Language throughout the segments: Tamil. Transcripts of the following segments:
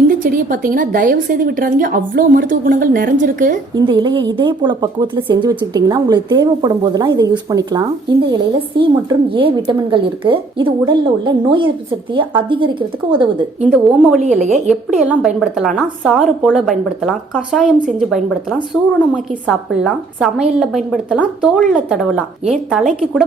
இந்த செடியை பார்த்தீங்கன்னா தயவு செய்து விட்டுறாதீங்க. அவ்வளோ மருத்துவ குணங்கள் நிறைஞ்சிருக்கு. இந்த இலையை இதே போல பக்குவத்தில் செஞ்சு வச்சுக்கிட்டீங்கன்னா உங்களுக்கு தேவைப்படும் போதெல்லாம் இதை யூஸ் பண்ணிக்கலாம். இந்த இலையில சி மற்றும் ஏ விட்டமின்கள் இருக்கு. இது உடல்ல உள்ள நோய் எதிர்ப்பு சக்தியை அதிகரிக்கிறதுக்கு உதவுது. இந்த ஓமவழி இலையை எப்படி எல்லாம் பயன்படுத்தலாம்னா சாறு போல பயன்படுத்தலாம். கஷாயம் செஞ்சு பயன்படுத்தலாம். சூரணமாக்கி சாப்பிடலாம். சமையல்ல பயன்படுத்தலாம். தோல்ல தடவலாம். ஏன் தலைக்கு கூட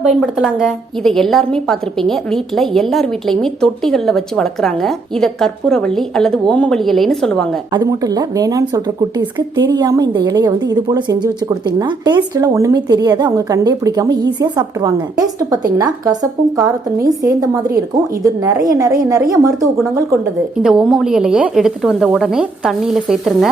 பயன்படுத்தலாங்க? இதை எல்லாருமே பார்த்துருப்பீங்க. வீட்டில் எல்லார் வீட்லயுமே தொட்டிகள்ல வச்சு வளர்க்குறாங்க. இதை கற்பூரவள்ளி அல்லது ஓமவள்ளி இலைன்னு சொல்லுவாங்க. அது மட்டும் இல்ல வேணான்னு சொல்ற குட்டீஸ்க்கு தெரியாம இந்த இலையை வந்து இது போல செஞ்சு வச்சு கொடுத்தீங்கன்னா டேஸ்ட் எல்லாம் ஒண்ணுமே தெரியாது. அவங்க கண்டே பிடிக்காம ஈஸியா சாப்பிட்டுருவாங்க. டேஸ்ட் பாத்தீங்கன்னா கசப்பும் காரத்தன்மையும் சேர்ந்த மாதிரி இருக்கும். இது நிறைய நிறைய நிறைய மருத்துவ குணங்கள் கொண்டது. இந்த ஓமவள்ளி இலையை எடுத்துட்டு வந்த உடனே தண்ணியில சேர்த்துருங்க.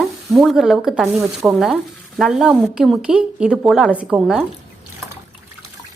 மூழ்கிற அளவுக்கு தண்ணி வச்சுக்கோங்க. நல்லா முக்கி முக்கி இது போல அலசிக்கோங்க.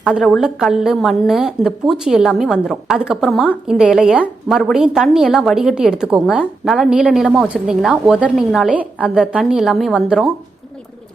அதில் உள்ள கல் மண் இந்த பூச்சி எல்லாமே வந்துடும் அதுக்கப்புறமா இந்த இலைய மறுபடியும் தண்ணி எல்லாம் வடிகட்டி எடுத்துக்கோங்க. நல்லா நீள நீளமாக வச்சுருந்தீங்கன்னா உதறினீங்கனாலே அந்த தண்ணி எல்லாமே வந்துடும்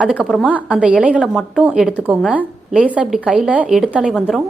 அதுக்கப்புறமா அந்த இலைகளை மட்டும் எடுத்துக்கோங்க. லேசாக இப்படி கையில் எடுத்தாலே வந்துடும்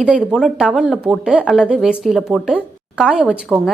இதை இது போல் டவலில் போட்டு அல்லது வேஷ்டியில் போட்டு காய வச்சுக்கோங்க.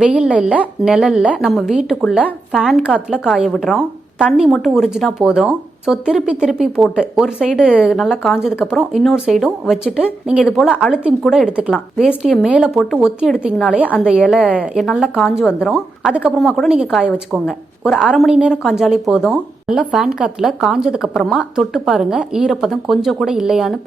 வெயிலில் இல்லை நிழல்ல நம்ம வீட்டுக்குள்ளே ஃபேன் காற்றுல காய விடுறோம். தண்ணி மட்டும் உறிஞ்சினா போதும். ஸோ திருப்பி திருப்பி போட்டு ஒரு சைடு நல்லா காஞ்சதுக்கப்புறம் இன்னொரு சைடும் வச்சுட்டு நீங்கள் இது போல் அழுத்தியும் கூட எடுத்துக்கலாம். வேஸ்டியை மேலே போட்டு ஒத்தி எடுத்தீங்கனாலே அந்த இலை நல்லா காஞ்சு வந்துடும் அதுக்கப்புறமா கூட நீங்கள் காய வச்சுக்கோங்க. ஒரு அரை மணி நேரம் காஞ்சாலே போதும். நல்லா ஃபேன் காத்துல காஞ்சதுக்கு அப்புறமா தொட்டு பாருங்க. ஈரப்பதம் கொஞ்சம் கூட இல்லையான்னு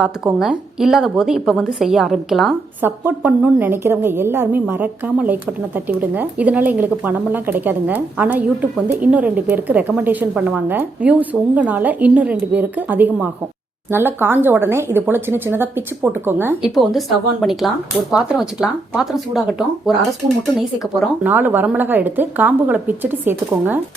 பார்த்துக்கோங்க இல்லாத போது இப்போ வந்து செய்ய ஆரம்பிக்கலாம். சப்போர்ட் பண்ணணும்னு நினைக்கிறவங்க எல்லாருமே மறக்காம லைக் பட்டனை தட்டி விடுங்க. இதனால எங்களுக்கு பணமெல்லாம் கிடைக்காதுங்க. ஆனா யூடியூப் வந்து இன்னும் ரெண்டு பேருக்கு ரெக்கமெண்டேஷன் பண்ணுவாங்க. வியூஸ் உங்களால இன்னும் ரெண்டு பேருக்கு அதிகமாகும். நல்லா காஞ்ச உடனே இது போல சின்ன சின்னதா பிச்சு போட்டுக்கோங்க. இப்போ வந்து ஸ்டவ் ஆன் பண்ணிக்கலாம். ஒரு பாத்திரம் வச்சுக்கலாம். பாத்திரம் சூடாகட்டும். ஒரு அரை ஸ்பூன் மட்டும் நெய் சேர்க்க போறோம். நாலு வரமிளகாய் எடுத்து காம்புகளை பிச்சுட்டு சேர்த்துக்கோங்க.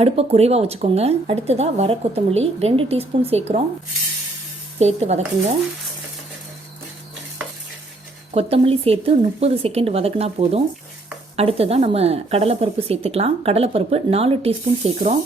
அடுப்பை குறைவா வச்சுக்கோங்க. அடுத்ததா வர கொத்தமல்லி ரெண்டு டீஸ்பூன் சேர்க்குறோம். சேர்த்து வதக்குங்க. கொத்தமல்லி சேர்த்து முப்பது செகண்ட் வதக்குனா போதும். அடுத்ததாக நம்ம கடலைப்பருப்பு சேர்த்துக்கலாம். கடலைப்பருப்பு நாலு டீஸ்பூன் சேர்க்குறோம்.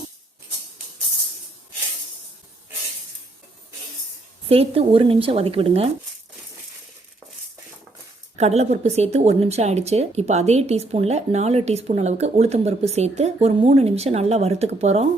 சேர்த்து ஒரு நிமிஷம் வதக்கி விடுங்க. கடலைப்பருப்பு சேர்த்து ஒரு நிமிஷம் ஆயிடுச்சு. இப்போ அதே டீஸ்பூன்ல நாலு டீஸ்பூன் அளவுக்கு உளுத்தம்பருப்பு சேர்த்து ஒரு மூணு நிமிஷம் நல்லா வறுத்துக்க போறோம்.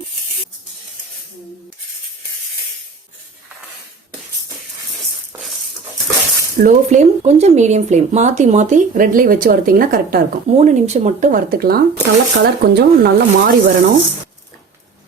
லோ ஃப்ளேம் கொஞ்சம் மீடியம் ஃப்ளேம் மாத்தி மாத்தி ரெட்லி வச்சு வறுத்தீங்கன்னா கரெக்டா இருக்கும். மூணு நிமிஷம் மட்டும் வறுத்துக்கலாம். நல்லா கலர் கொஞ்சம் நல்லா மாறி வரணும்.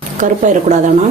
கருப்பாயிடக்கூடாதானா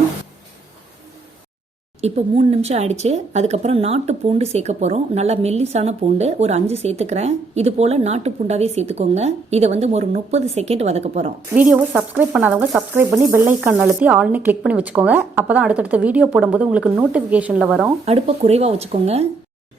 இப்போ மூணு நிமிஷம் ஆயிடுச்சு. அதுக்கப்புறம் நாட்டு பூண்டு சேர்க்க போறோம். நல்லா மெல்லிசான பூண்டு ஒரு அஞ்சு சேர்த்துக்கிறேன். இது போல நாட்டு பூண்டாவே சேர்த்துக்கோங்க. இதை வந்து ஒரு முப்பது செகண்ட் வதக்க போறோம். வீடியோவை சப்ஸ்கிரைப் பண்ணாதவங்க சப்ஸ்கிரைப் பண்ணி பெல் ஐக்கான் அழுத்தி ஆல்னு கிளிக் பண்ணி வச்சுக்கோங்க. அப்பதான் அடுத்தடுத்த வீடியோ போடும்போது உங்களுக்கு நோட்டிபிகேஷன்ல வரும். அடுப்பை குறைவா வச்சுக்கோங்க.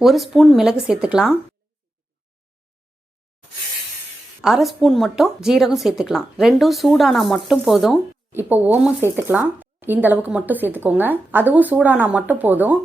ஒரு ஸ்பூன் மிளகு சேர்த்துக்கலாம். அரை ஸ்பூன் மட்டும் ஜீரகம் சேர்த்துக்கலாம். ரெண்டும் சூடானா மட்டும் போதும். இப்போ ஓமம் சேர்த்துக்கலாம். இந்த அளவுக்கு மட்டும் சேர்த்துக்கோங்க. அதுவும் சூடானா மட்டும் போதும்.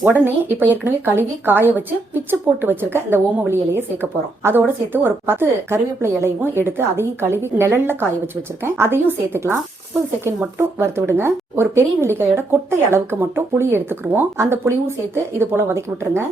உடனே இப்ப ஏற்கனவே கழுவி காய வச்சு பிச்சு போட்டு வச்சிருக்க இந்த ஓமவெளி இலையை சேர்க்க போறோம். அதோட சேர்த்து ஒரு பத்து கருவேப்பிலை இலையும் எடுத்து அதையும் கழுவி நிழல்ல காய வச்சு வச்சிருக்கேன். அதையும் சேர்த்துக்கலாம். முப்பது செகண்ட் மட்டும் வறுத்து விடுங்க. ஒரு பெரிய நெல்லிக்காயோட கொட்டை அளவுக்கு மட்டும் புளி எடுத்துக்கிடுவோம் அந்த புளியும் சேர்த்து இது போல வதக்கி விட்டுருங்க.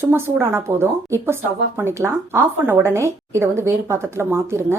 சும்மா சூடானா போதும். இப்போ ஸ்டவ் ஆஃப் பண்ணிக்கலாம். ஆஃப் பண்ண உடனே இதை வந்து வேறு பாத்திரத்துல மாத்திருங்க.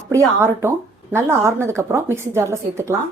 அப்படியே ஆறட்டும். நல்லா ஆறுனதுக்கப்புறம் மிக்சி மிக்ஸி ஜார்ல சேர்த்துக்கலாம்.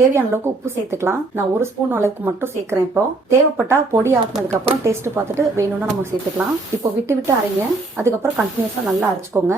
தேவையான அளவுக்கு உப்பு சேர்த்துக்கலாம். நான் ஒரு ஸ்பூன் அளவுக்கு மட்டும் சேர்க்கிறேன் இப்போ. தேவைப்பட்டா பொடி ஆட்டினதுக்கு அப்புறம் டேஸ்ட் பார்த்துட்டு வேணும்னா நம்ம சேர்த்துக்கலாம். இப்போ விட்டு விட்டு அரைங்க. அதுக்கப்புறம் கண்டினியூஸா நல்லா அரைச்சிக்கோங்க.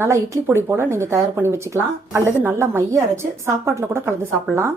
நல்லா இட்லி பொடி போல நீங்க தயார் பண்ணி வச்சுக்கலாம். அல்லது நல்லா மைய அரைச்சு சாப்பாட்டுல கூட கலந்து சாப்பிடலாம்.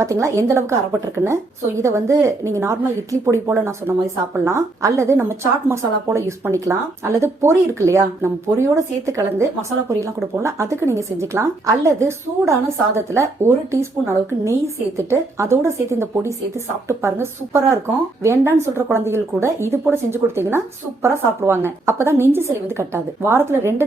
பாத்தீங்களா? எந்த அளவுக்கு அறப்பட்டிருக்குன்னு சோ இதை வந்து நீங்க நார்மலா இட்லி பொடி போல நான் சொன்ன மாதிரி சாப்பிடலாம். அல்லது நம்ம சாட் மசாலா போல யூஸ் பண்ணிக்கலாம். அல்லது பொரி இருக்கு இல்லையா? நம்ம பொரியோட சேர்த்து கலந்து மசாலா பொரி எல்லாம் கொடுப்போம்ல அதுக்கு நீங்க செஞ்சுக்கலாம். அல்லது சூடான சாதத்துல ஒரு டீஸ்பூன் அளவுக்கு நெய் சேர்த்துட்டு அதோட சேர்த்து இந்த பொடி சேர்த்து சாப்பிட்டு பாருங்க சூப்பரா இருக்கும். வேண்டான்னு சொல்ற குழந்தைகள் கூட இது போல செஞ்சு கொடுத்தீங்கன்னா சூப்பரா சாப்பிடுவாங்க. அப்பதான் நெஞ்சு சளி வந்து கட்டாது. வாரத்துல ரெண்டு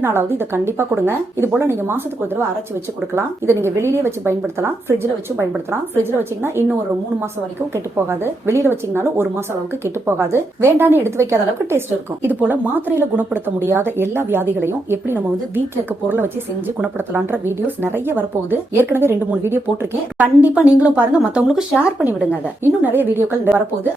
நாளாவது இதை கண்டிப்பா கொடுங்க. இது போல நீங்க மாசத்துக்கு ஒரு தடவை அரைச்சு வச்சு கொடுக்கலாம். இதை நீங்க வெளியிலேயே வச்சு பயன்படுத்தலாம் ஃப்ரிட்ஜ்ல வச்சு பயன்படுத்தலாம். ஃப்ரிட்ஜில் வச்சீங்கன்னா இன்னும் ஒரு மூணு மாசம் வரைக்கும் கெட்டு போகாது. வெளியில வச்சீங்கனாலும் ஒரு மாசம் அளவுக்கு கெட்டு போகாது. வேண்டான்னு எடுத்து வைக்காத அளவுக்கு டேஸ்ட் இருக்கும். இது போல மாத்திரையில குணப்படுத்த முடியாத எல்லா வியாதிகளையும் எப்படி நம்ம வந்து வீட்டில் இருக்க பொருளை வச்சு செஞ்சு குணப்படுத்தலான்ற வீடியோஸ் நிறைய வரப்போகுது. ஏற்கனவே ரெண்டு மூணு வீடியோ போட்டிருக்கேன். கண்டிப்பா நீங்களும் பாருங்க. மற்றவங்களுக்கு ஷேர் பண்ணி விடுங்க அதை. இன்னும் நிறைய வீடியோக்கள் வரப்போகுது.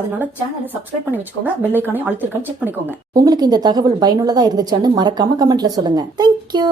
அதனால சேனலை சப்ஸ்கிரைப் பண்ணி வச்சுக்கோங்க. பெல் அழுத்திருக்கான்னு செக் பண்ணிக்கோங்க. உங்களுக்கு இந்த தகவல் பயனுள்ளதா இருந்துச்சான்னு மறக்காம கமெண்ட்ல சொல்லுங்க. தேங்க்யூ